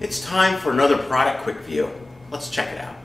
It's time for another product quick view. Let's check it out.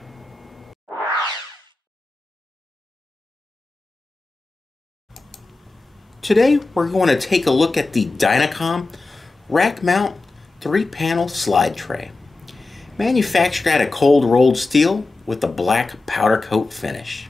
Today we're going to take a look at the Dynacom rack mount 3 panel slide tray. Manufactured out of cold rolled steel with a black powder coat finish.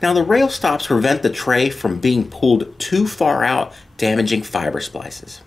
Now the rail stops prevent the tray from being pulled too far out damaging fiber splices.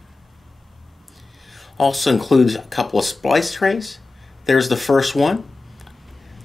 Also includes a couple of splice trays. There's the first one,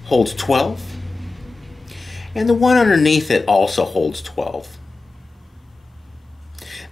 holds 12. And the one underneath it also holds 12.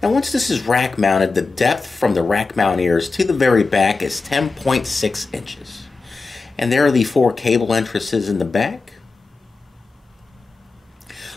Now once this is rack mounted, the depth from the rack mount ears to the very back is 10.6 inches. And there are the four cable entrances in the back.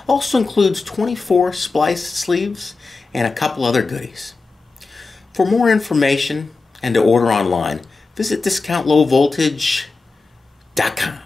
Also includes 24 splice sleeves and a couple other goodies. For more information and to order online, visit discountlowvoltage.com.